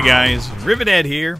Hey guys, Rivet Head here.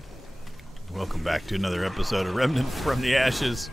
Welcome back to another episode of Remnant from the Ashes.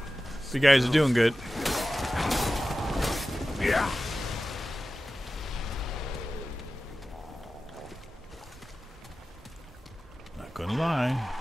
You guys are doing good. Yeah. Not gonna lie.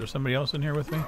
There somebody else in here with me?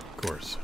Of course.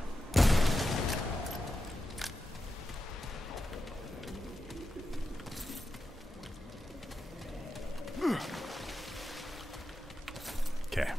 Okay.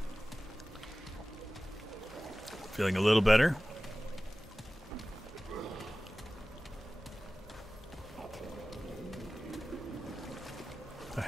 Feeling a little better.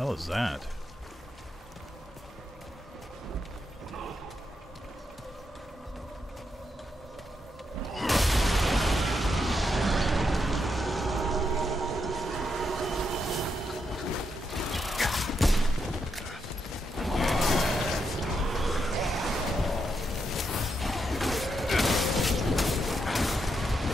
Hell is that?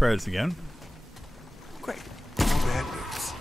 Try this again. Great. Bad news.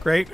Great.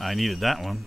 I needed that one.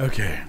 Okay.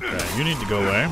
Okay, you need to go away.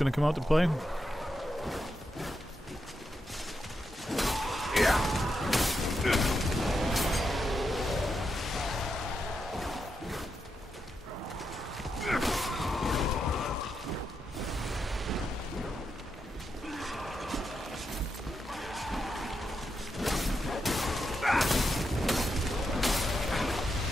Else gonna come out to play?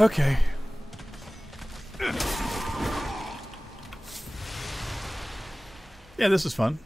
Okay. Yeah, this is fun.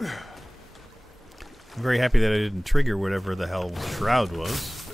I'm very happy that I didn't trigger whatever the hell Shroud was.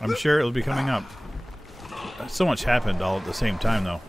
I'm sure it'll be coming up. So much happened all at the same time, though.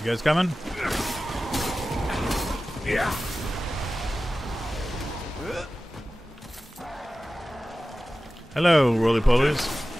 You guys coming? Yeah. Hello, roly polies.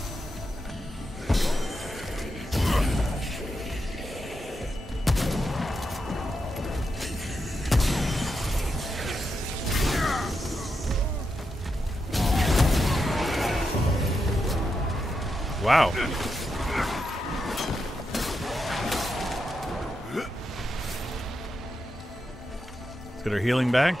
healing back.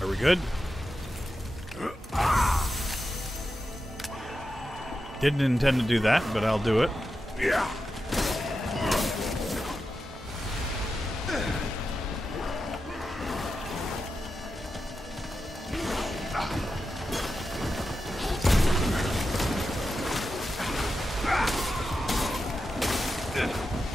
Are we good? Didn't intend to do that, but I'll do it. Yeah.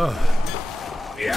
Yeah,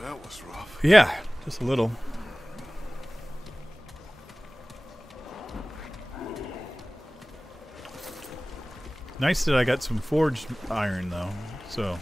that was rough. Yeah, just a little. Nice that I got some forged iron though, so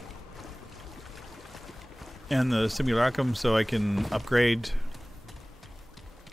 and the simulacrum, so I can upgrade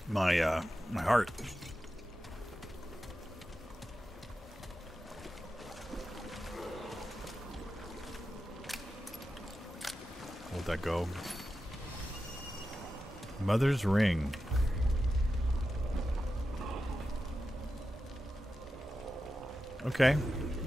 my uh, my heart. Hold that go. Mother's ring. Okay.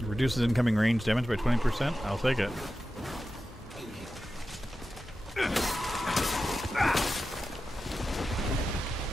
Reduces incoming range damage by 20%. I'll take it.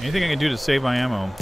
Anything I can do to save my ammo.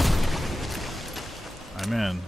I'm in.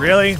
Really?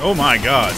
Oh my god.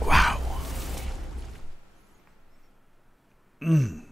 Wow. Mm.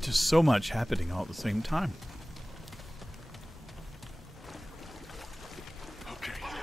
Just so much happening all at the same time.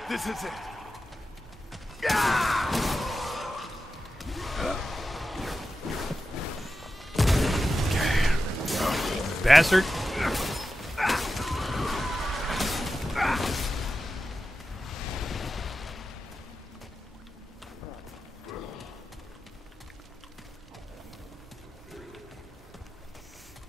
This is it. Bastard.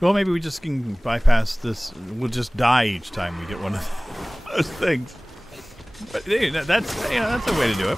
Well, maybe we just can bypass this. We'll just die each time we get one of those things. But that- that's you know, that's a way to do it.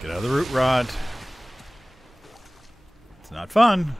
Get out of the root rot. It's not fun.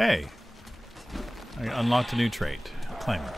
Hey. I unlocked a new trait. Climber.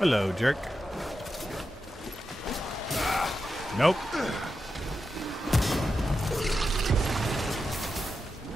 Hello, jerk. Nope.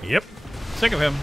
Yep. Sick of him.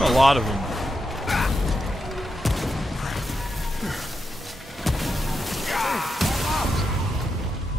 A lot of them.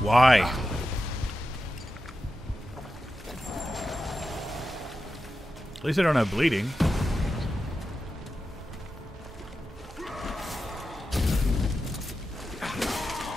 Why? At least I don't have bleeding.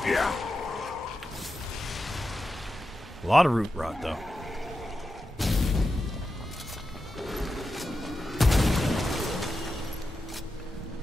Yeah. A lot of root rot, though.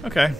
Okay.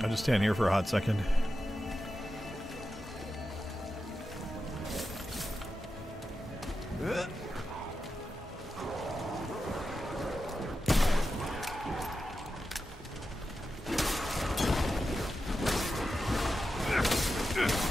I'll just stand here for a hot second.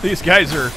These guys are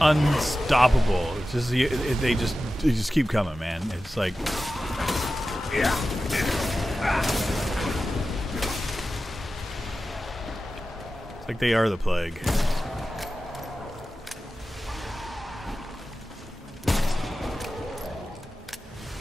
unstoppable. It's just it- it- they just they just keep coming, man. It's like Yeah. it's like they are the plague.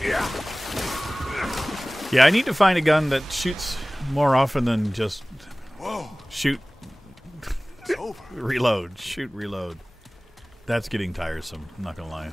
Yeah. Yeah, I need to find a gun that shoots more often than just Whoa. shoot. Reload. Shoot, reload. That's getting tiresome. I'm not gonna lie.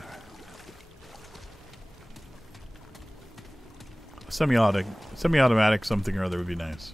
Semi-automatic, semi-automatic something or other would be nice.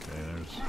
Okay, there's.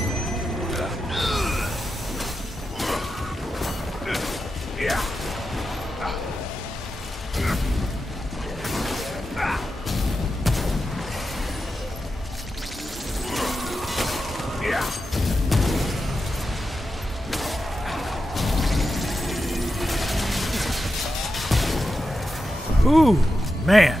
Ooh, man.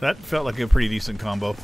That felt like a pretty decent combo.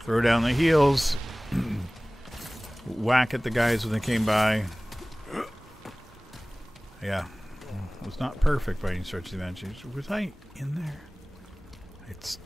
Throw down the heels. Whack at the guys when they came by. Yeah. It was not perfect by any stretch of the imagination. Was I in there? It's.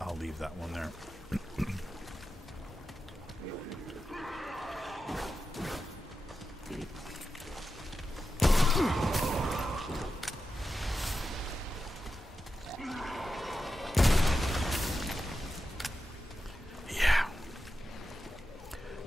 I'll leave that one there.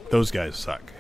Those guys suck.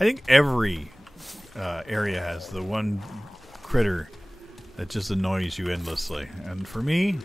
I think every uh, area has the one critter that just annoys you endlessly. And for me,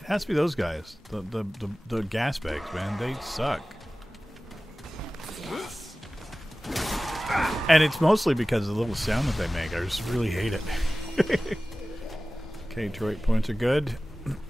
it has to be those guys. The the, the, the gas bags, man. They suck. And it's mostly because of the little sound that they make. I just really hate it. okay, eight points are good.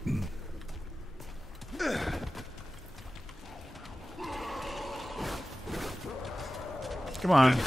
Come on.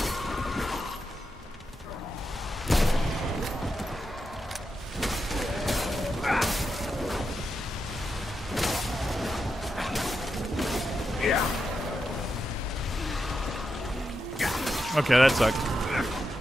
Okay, that sucked.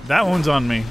That one's on me.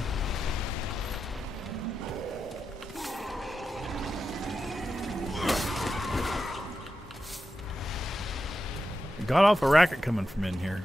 Got off a racket coming from in here.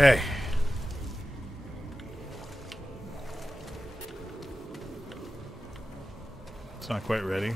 Okay. It's not quite ready.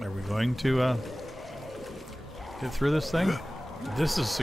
Are we going to uh, get through this thing? This is.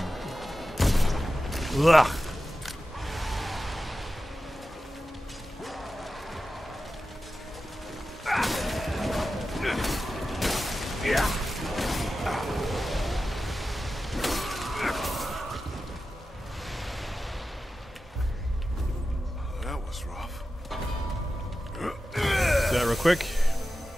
Ugh.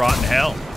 You need to rot in hell.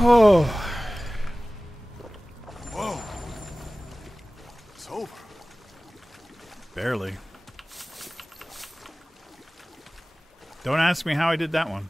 Oh, Whoa. It's over. barely. Don't ask me how I did that one.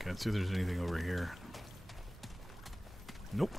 Can't see if there's anything over here. Nope.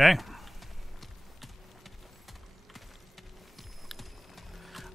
Okay.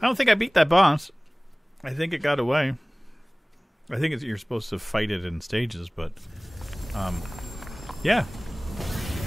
I don't think I beat that boss. I think it got away. I think you're supposed to fight it in stages, but um, yeah,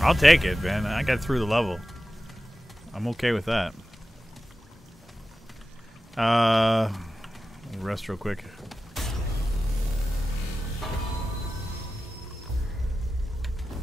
I'll take it, man. I got through the level. I'm okay with that. Uh, rest real quick.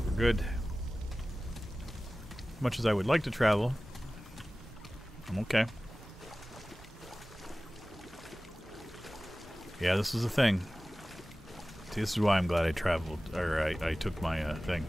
We're good. Much as I would like to travel, I'm okay. Yeah, this is a thing. This is why I'm glad I traveled, or I, I took my uh, thing.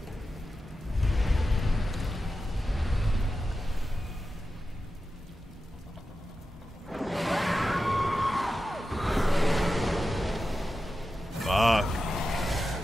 Fuck.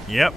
Yep.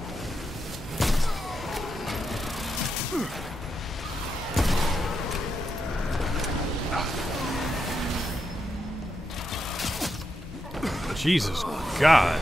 Jesus God.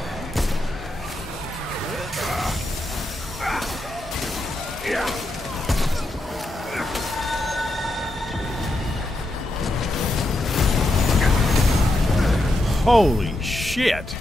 Holy shit.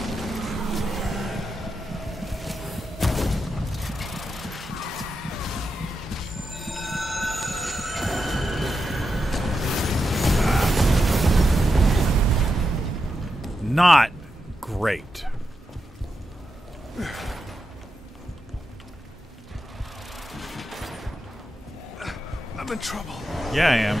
Yeah, I am.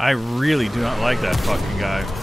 I really do not like that fucking guy.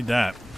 Need that.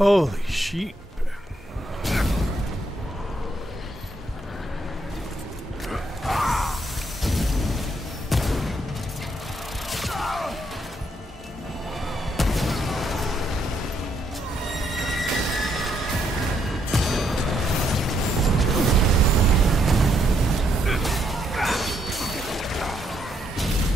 Holy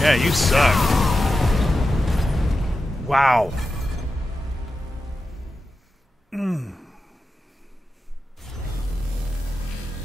Yeah, you suck. Wow. Mm.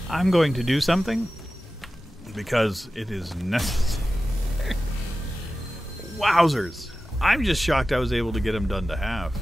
I'm going to do something because it is necessary. Wowzers. I'm just shocked I was able to get him done to half.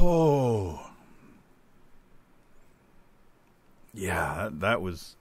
Oh. Yeah, that, that was.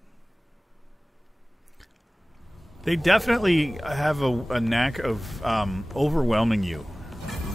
They definitely have a, a knack of um, overwhelming you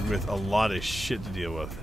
with a lot of shit to deal with.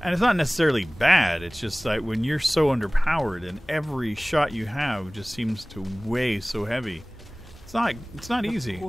And it's not necessarily bad, it's just that when you're so underpowered and every shot you have just seems to weigh so heavy. It's not it's not easy.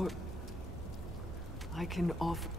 I can offer.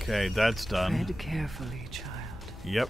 Okay, that's done. Tread carefully, child. Yep.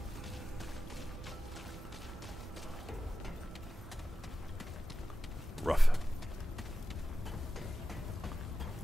Rough.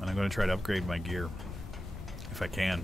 And I'm going to try to upgrade my gear. If I can.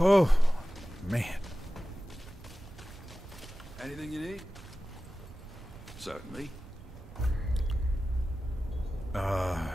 Oh, man. Anything you need? Certainly. Uh,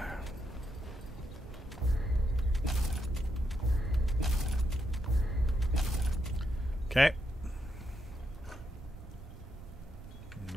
okay.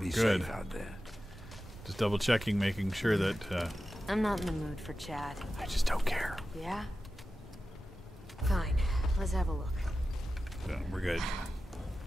Be Good. safe out there. Just double checking, making sure that uh, I'm not in the mood for chat. I just don't care. Yeah? Fine. Let's have a look. So we're good.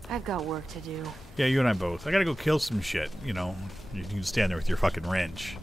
I've got work to do. Yeah, you and I both. I gotta go kill some shit. You know, you can stand there with your fucking wrench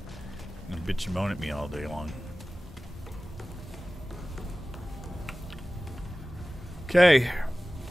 and bitch and moan at me all day long. Okay,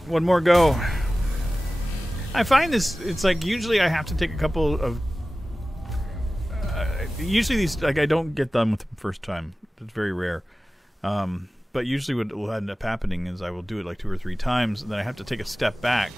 one more go. I find this. It's like usually I have to take a couple of. Usually these like I don't get done with them first time. It's very rare. Um, but usually what will end up happening is I will do it like two or three times, and then I have to take a step back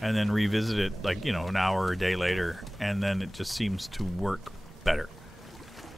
and then revisit it like you know an hour or a day later, and then it just seems to work better.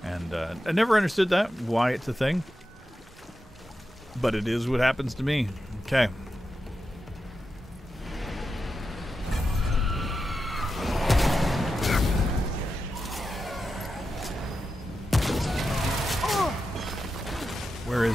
And uh, I never understood that why it's a thing, but it is what happens to me. Okay.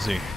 Where is he?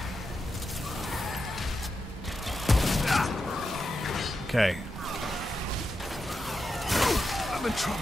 Okay. I'm in trouble.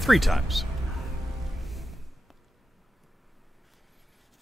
Three times.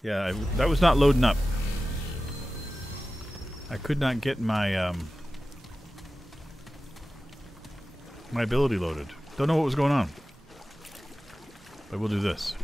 Yeah, I, that was not loading up. I could not get my um, my ability loaded. Don't know what was going on. But we'll do this.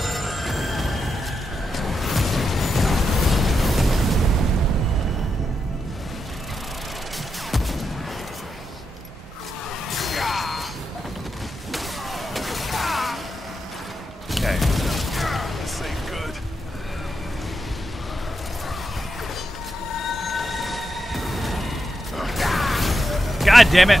God damn it!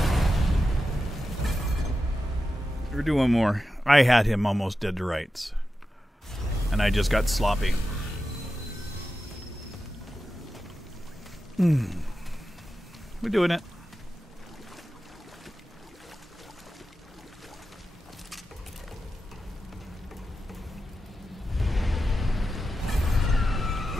We're doing more. I had him almost dead to rights. And I just got sloppy. Hmm. We're doing it.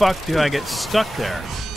Fuck do I get stuck there?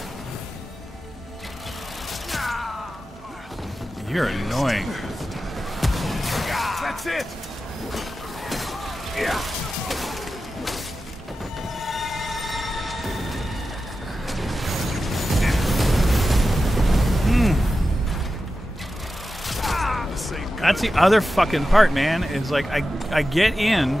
That's the other fucking part, man. Is like I I get in,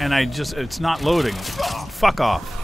and I just it's not loading. Fuck off.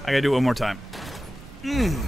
I gotta do it one more time. Mm.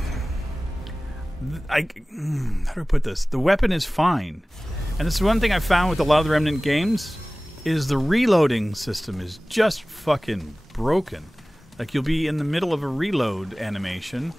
I mm, how do I put this? The weapon is fine, and this is one thing I found with a lot of the Remnant games is the reloading system is just fucking broken. Like you'll be in the middle of a reload animation,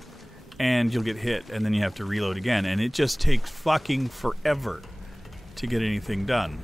and you'll get hit, and then you have to reload again, and it just takes fucking forever to get anything done.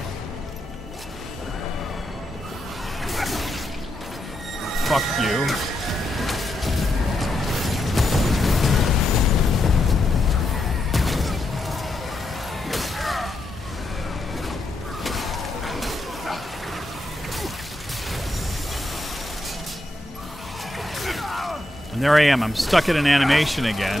And there I am. I'm stuck in an animation again.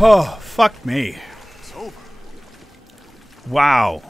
Oh, fuck me. It's over. Wow.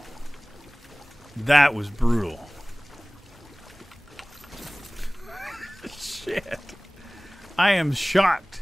That was brutal. Shit. I am shocked.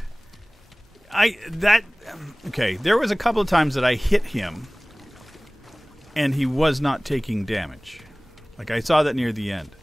I that okay, there was a couple of times that I hit him and he was not taking damage. Like I saw that near the end.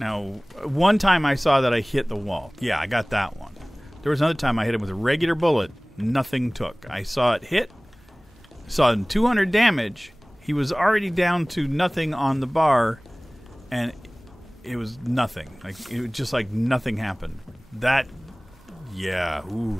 Now, one time I saw that I hit the wall. Yeah, I got that one. There was another time I hit him with a regular bullet, nothing took. I saw it hit, saw him 200 damage. He was already down to nothing on the bar, and it was nothing. Like it was just like nothing happened. That, yeah, ooh,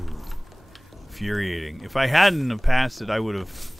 infuriating. If I hadn't have passed it, I would have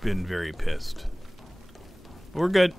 been very pissed. We're good.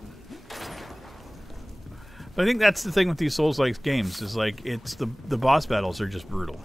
But I think that's the thing with these Souls-like games is like it's the the boss battles are just brutal,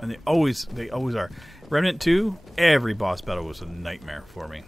and they always they always are. Remnant Two, every boss battle was a nightmare for me.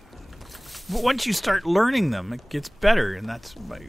But once you start learning them, it gets better, and that's my,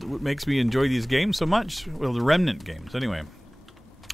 what makes me enjoy these games so much. Well, the Remnant games, anyway.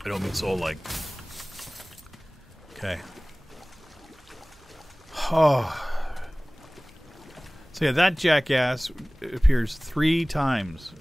I don't mean Soul-like. Okay. Oh. So yeah, that jackass appears three times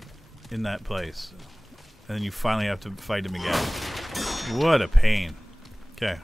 in that place, and then you finally have to fight him again. What a pain. Okay.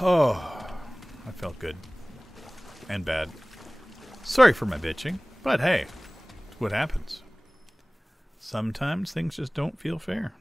Oh, I felt good and bad. Sorry for my bitching, but hey, it's what happens. Sometimes things just don't feel fair,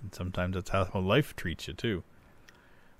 and sometimes that's how life treats you too.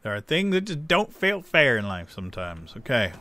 There are things that just don't feel fair in life sometimes. Okay.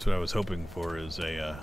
That's what I was hoping for is a,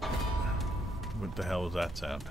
uh... What the hell is that sound?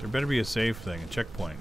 There better be a save thing, a checkpoint.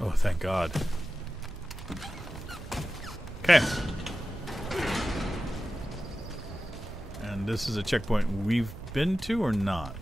Oh, thank God. Okay. This is a checkpoint we've been to or not?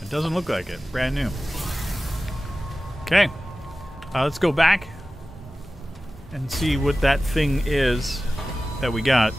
It doesn't look like it. Brand new. Okay. Uh, let's go back and see what that thing is that we got.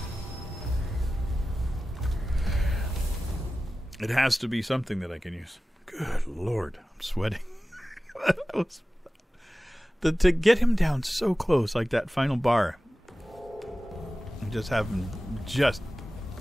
It has to be something that I can use. Good lord, I'm sweating. was the, to get him down so close, like that final bar, just have him just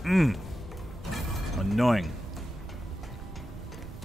mm, annoying.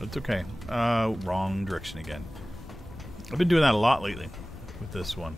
It's okay. Uh, wrong direction again. I've been doing that a lot lately with this one.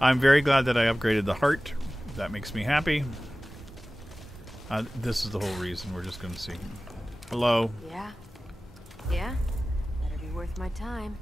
I'm very glad that I upgraded the heart. That makes me happy. Uh, this is the whole reason. We're just going to see. Hello. Yeah. Yeah? Better be worth my time.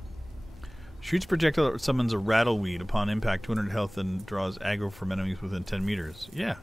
Shoots projectile that summons a rattleweed upon impact, 200 health, and draws aggro from enemies within 10 meters. Yeah.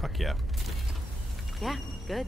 Fuck yeah. Yeah, good.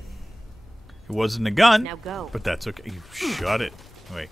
It wasn't a gun, Now go. but that's okay. You shot it. Anyway.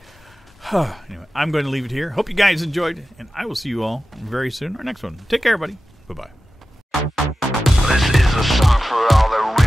anyway, I'm going to leave it here. Hope you guys enjoyed, and I will see you all very soon. Our next one. Take care, everybody. Bye bye. This is a song for all the